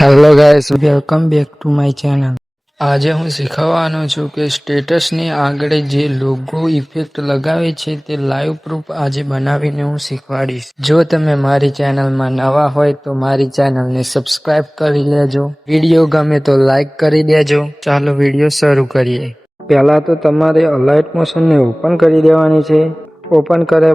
Hello guys welcome back to my channel આજે હું શીખવવાનો છું કે સ્ટેટસની આગળ જે લોગો ઇફેક્ટ લગાવે છે તે લાઈવ પ્રૂફ આજે બનાવીને હું શીખવાડીશ. જો તમે મારી ચેનલમાં નવા હોય તો મારી ચેનલને સબસ્ક્રાઇબ કરી લેજો. વીડિયો ગમે તો લાઈક કરી દેજો. ચાલો વીડિયો શરૂ કરીએ. પહેલાં તો તમારે અલાઇટ મોશનને ઓપન કરી દેવાની છે. ઓપન કર્યા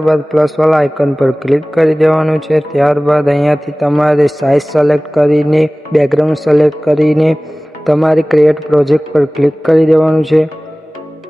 બાદ પ્લસ વાળા આઇકન પર ક્લિક કરી દેવાનું છે. ત્યારબાદ અહીંયાથી તમારે સાઇઝ સિલેક્ટ કરીને બેકગ્રાઉન્ડ સિલેક્ટ કરીને તમારે ક્રિએટ પ્રોજેક્ટ પર ક્લિક કરી દેવાનું છે.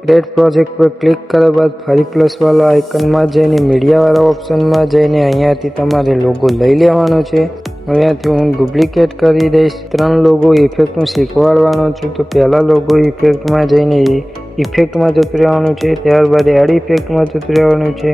ક્રિએટ પ્રોજેક્ટ પર ક્લિક કર્યા બાદ ફરી પ્લસ વાળા આઇકનમાં જઈને મીડિયાવાળા ઓપ્શનમાં જઈને અહીંયાથી તમારે લોગો લઈ લેવાનો છે. અહીંયાથી હું ડુપ્લિકેટ કરી દઈશ. ત્રણ લોગો ઇફેક્ટ હું શીખવાડવાનો છું. તો પહેલાં લોગો ઇફેક્ટમાં જઈને ઇફેક્ટમાં જતું રહેવાનું છે. ત્યારબાદ એડ ઇફેક્ટમાં જતું રહેવાનું છે.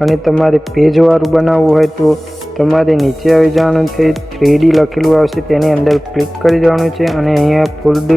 અને તમારે પેજવાળું બનાવવું હોય તો તમારે નીચે આવી જવાનું છે. થ્રીડી લખેલું આવશે. તેની અંદર ક્લિક કરી દેવાનું છે. અને અહીંયા ફૂલ્ડ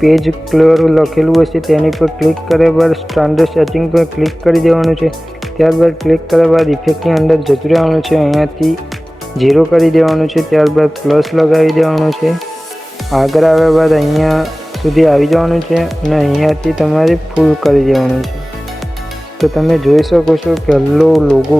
પેજ ક્લિયર લખેલું હશે. તેની પર ક્લિક કર્યા બાદ સ્ટાન્ડર્ડ સેટિંગ પર ક્લિક કરી દેવાનું છે. ત્યારબાદ ક્લિક કર્યા બાદ ઇફેક્ટની અંદર જતું રહેવાનું છે. અહીંયાથી ઝીરો કરી દેવાનું છે, ત્યારબાદ પ્લસ લગાવી દેવાનું છે. આગળ આવ્યા બાદ અહીંયા સુધી આવી જવાનું છે અને અહીંયાથી તમારે ફૂલ કરી દેવાનું છે. તો તમે જોઈ શકો છો પહેલો લોગો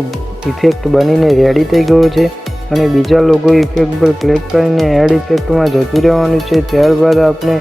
ઇફેક્ટ બનીને રેડી થઈ ગયો છે અને બીજા લોગો ઇફેક્ટ પર ક્લિક કરીને એડ ઇફેક્ટમાં જતું રહેવાનું છે. ત્યારબાદ આપણે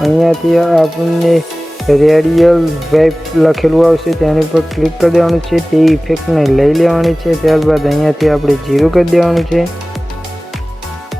અહીંયાથી આપણને રેડિયલ વેબ લખેલું આવશે, તેની પર ક્લિક કરી દેવાનું છે, તે ઇફેક્ટને લઈ લેવાની છે, ત્યારબાદ અહીંયાથી આપણે જીરો કરી દેવાનું છે.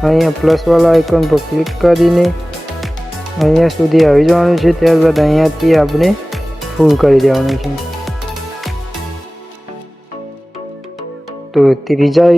અહીંયા પ્લસવાળા આઇકન પર ક્લિક કરીને અહીંયા સુધી આવી જવાનું છે, ત્યારબાદ અહીંયાથી આપણે ફૂલ કરી દેવાનું છે. તો ત્રીજા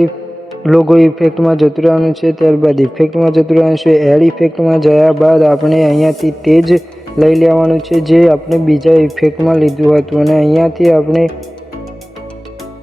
લોગો ઇફેક્ટમાં જતું રહેવાનું છે, ત્યારબાદ ઇફેક્ટમાં જતું રહેવાનું છે એડ ઇફેક્ટમાં જયા બાદ આપણે અહીંયાથી તે જ લઈ લેવાનું છે, જે આપણે બીજા ઇફેક્ટમાં લીધું હતું. અને અહીંયાથી આપણે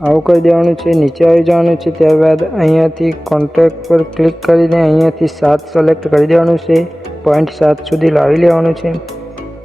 આવું કરી દેવાનું છે, નીચે આવી જવાનું છે, ત્યારબાદ અહીંયાથી કોન્ટ્રાક્ટ પર ક્લિક કરીને અહીંયાથી સાત સિલેક્ટ કરી દેવાનું છે પોઈન્ટ સાત સુધી લાવી લેવાનું છે.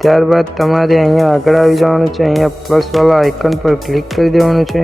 ત્યારબાદ તમારે અહીંયા આગળ આવી જવાનું છે, અહીંયા પ્લસવાળા આઇકન પર ક્લિક કરી દેવાનું છે.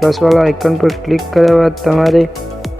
પ્લસવાળા આઇકન પર ક્લિક કર્યા બાદ તમારે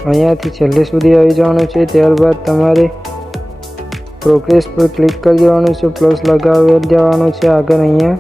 અહીંયાથી છેલ્લે સુધી આવી જવાનું છે, ત્યારબાદ તમારે પ્રોગ્રેસ પર ક્લિક કરી દેવાનું છે પ્લસ લગાવી દેવાનું છે, આગળ અહીંયા.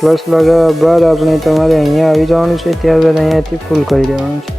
પ્લસ લગાવ્યા બાદ આપણે તમારે અહીંયા આવી જવાનું છે ત્યારબાદ અહીંયાથી ફૂલ કરી દેવાનું છે.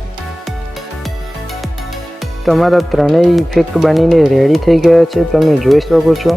તમારા ત્રણેય ઇફેક્ટ બનીને રેડી થઈ ગયા છે, તમે જોઈ શકો છો.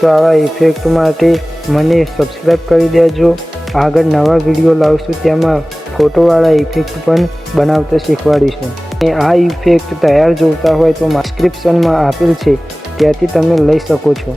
તો આવા ઇફેક્ટ માટે મને સબસ્ક્રાઈબ કરી દેજો. આગળ નવા વીડિયો લાવશું, તેમાં ફોટોવાળા ઇફેક્ટ પણ બનાવતા શીખવાડીશું. અને આ ઇફેક્ટ તૈયાર જોતા હોય તો ડિસ્ક્રિપ્શનમાં આપેલ છે, ત્યાંથી તમે લઈ શકો છો.